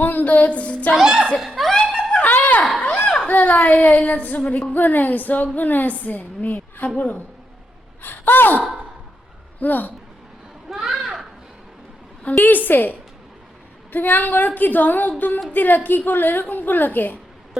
বন্ধ হয়েছে চালাচ্ছে অজ্ঞান হয়ে গেছে অজ্ঞান হয়ে গেছে মেয়ে হ্যাঁ বলো কিসে তুমি আঙ্গর কি ধমক ধমক দিলা কি করল এরকম করল কে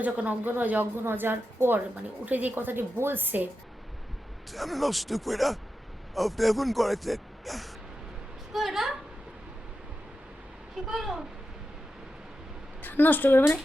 যখন অজ্ঞান হয়ে যায় অজ্ঞান হয়ে যাওয়ার পর মানে উঠে যে কথাটি বলছে করেছে কি কি নষ্ট করে মানে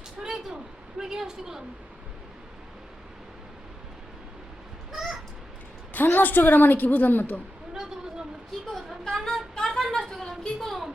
ধান নষ্ট করে মানে কি বুঝলাম না তো।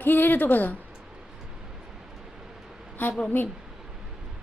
কি এটা তো কথা? হ্যাঁ পড়ো মিম।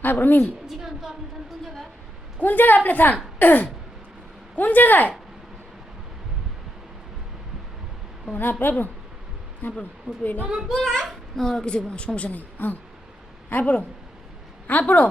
হ্যাঁ পড়ো মিম। কোন জায়গায়? আপনি থান কোন জায়গায়? না না ওরা কিছু সমস্যা নেই হ্যাঁ হ্যাঁ পড়ো হ্যাঁ পড়ো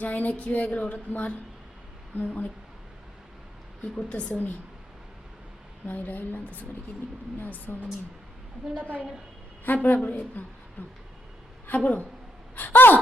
জানি না কি হয়ে গেল ওটা তোমার অনেক ই করতেছে উনি। কি হ্যাঁ পড়ো। হ্যাঁ পড়ো আহ!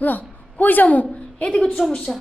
ল কই যামু? এইদিকে তো সমস্যা।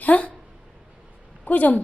হ্যাঁ? কই যামু?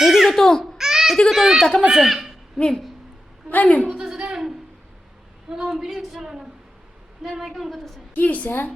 এইদিকে তো এদিকে তো টাকা মারছে। মিম হ্যাঁ মিম ভাই কেমন কি হয়েছে হ্যাঁ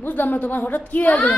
বুঝলাম না তোমার হঠাৎ কি হয়ে গেল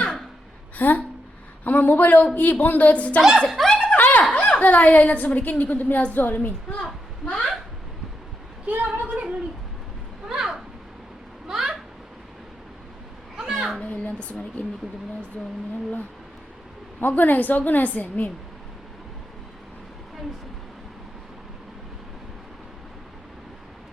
হ্যাঁ আমার মোবাইলও ই বন্ধ চালাচ্ছে লাই লাই লাগতেছে মানে কিন্নি কিন্তু মিরাজ জল মিম হ্যাঁ মা কি হলো আমার কোনে গেলি মা মা অজ্ঞান হয়ে গেছে অজ্ঞান হয়ে মিম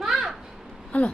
মা হ্যালো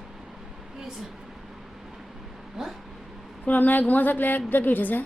কোন আপনার ঘুমা থাকলে এক ডাকে উঠেছে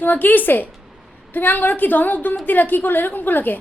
তোমার কি হয়েছে তুমি আঙ্গর কি ধমক ধমক দিলা কি করল এরকম করল কে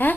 হ্যাঁ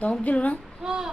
ধমক দিল না হ্যাঁ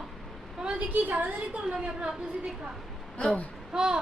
হ্যাঁ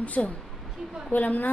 আচ্ছা বললাম না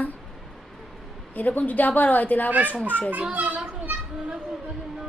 এরকম যদি আবার হয় তাহলে আবার সমস্যা হয়ে যাবে না না করো না করো বলেন না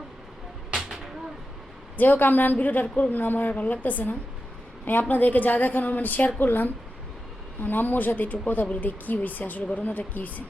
যাই হোক আমরা ভিডিওটা আর করব না, আমার ভালো লাগতেছে না। আমি আপনাদেরকে যা দেখানোর মানে শেয়ার করলাম। আম্মুর সাথে একটু কথা বলে দিই কী হয়েছে আসলে ঘটনাটা কী হয়েছে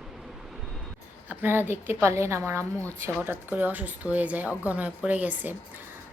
আপনারা দেখতে পারলেন, আমার আম্মু হচ্ছে হঠাৎ করে অসুস্থ হয়ে যায়, অজ্ঞান হয়ে পড়ে গেছে।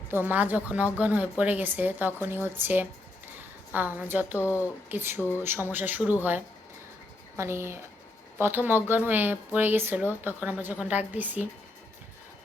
তো মা যখন অজ্ঞান হয়ে পড়ে গেছে, তখনই হচ্ছে যত কিছু সমস্যা শুরু হয় মানে প্রথম অজ্ঞান হয়ে পড়ে গেছিল, তখন আমরা যখন ডাক দিছি,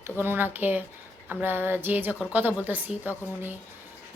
তখন ওনাকে আমরা যে যখন কথা বলতেছি, তখন উনি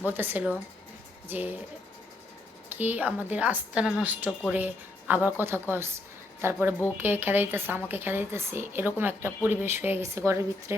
বলতেছিল যে, কি আমাদের আস্তানা নষ্ট করে আবার কথা কস? তারপরে বউকে খেলা দিতেছে আমাকে খেলা দিতেছে এরকম একটা পরিবেশ হয়ে গেছে ঘরের ভিতরে।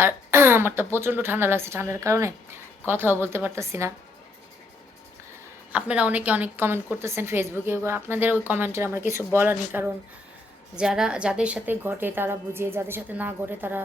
আর আমার তো প্রচণ্ড ঠান্ডা লাগছে, ঠান্ডার কারণে কথাও বলতে পারতেছি না। আপনারা অনেকে অনেক কমেন্ট করতেছেন ফেসবুকে আপনাদের ওই কমেন্টের আমরা কিছু বলার নেই, কারণ যারা, যাদের সাথে ঘটে তারা বুঝে, যাদের সাথে না ঘটে তারা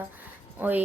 ওই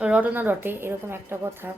রটনা রটে, এরকম একটা কথা।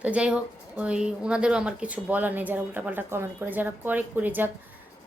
তো যাই হোক, ওই ওনাদেরও আমার কিছু বলার নেই, যারা উল্টাপাল্টা কমেন্ট করে, যারা করে করে যাক,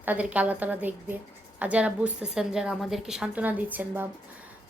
তাদেরকে আল্লাহ তালা দেখবে। আর যারা বুঝতেছেন, যারা আমাদেরকে সান্ত্বনা দিচ্ছেন বা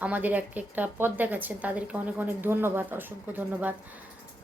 আমাদের এক একটা পথ দেখাচ্ছেন, তাদেরকে অনেক অনেক ধন্যবাদ, অসংখ্য ধন্যবাদ।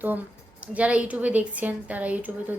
তো যারা ইউটিউবে দেখছেন, তারা ইউটিউবে তো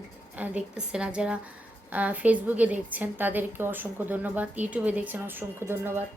দেখতেছেন আর যারা ফেসবুকে দেখছেন, তাদেরকে অসংখ্য ধন্যবাদ ইউটিউবে দেখছেন, অসংখ্য ধন্যবাদ।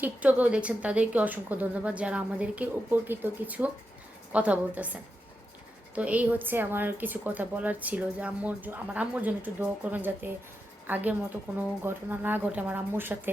টিকটকেও দেখছেন, তাদেরকে অসংখ্য ধন্যবাদ যারা আমাদেরকে উপকৃত কিছু কথা বলতেছেন। তো এই হচ্ছে আমার কিছু কথা বলার ছিল যে আম্মুর আমার আম্মুর জন্য একটু দোয়া করবেন যাতে আগের মতো কোনো ঘটনা না ঘটে আমার আম্মুর সাথে।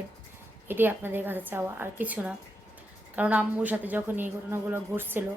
এটাই আপনাদের কাছে চাওয়া, আর কিছু না। কারণ আম্মুর সাথে যখন এই ঘটনাগুলো ঘটছিল,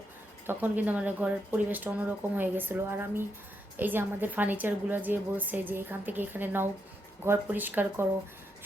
তখন কিন্তু আমাদের ঘরের পরিবেশটা অন্যরকম হয়ে গেছিল। আর আমি এই যে আমাদের ফার্নিচারগুলো যে বলছে যে এখান থেকে এখানে নাও, ঘর পরিষ্কার করো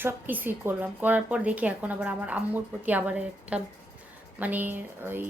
সব কিছুই করলাম। করার পর দেখি এখন আবার আমার আম্মুর প্রতি আবার একটা মানে ওই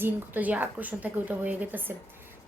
জিনগত যে আকর্ষণ থাকে ওইটা হয়ে গেতেছে।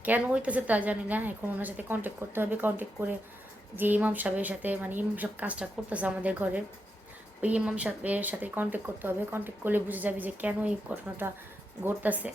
কেন হইতেছে তা জানি না, এখন ওনার সাথে কন্ট্যাক্ট করতে হবে। কন্ট্যাক্ট করে যে ইমাম সাহেবের সাথে মানে ইমাম সাহেব কাজটা করতেছে আমাদের ঘরের ওই ইমাম সাহেবের সাথে কন্ট্যাক্ট করতে হবে। কন্ট্যাক্ট করলে বুঝে যাবে যে কেন এই ঘটনাটা ঘটতেছে।